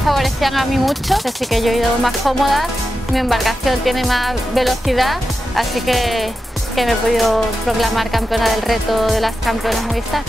favorecían a mí mucho, así que yo he ido más cómoda, mi embarcación tiene más velocidad, así que, que me he podido proclamar campeona del reto de las campeonas Movistar.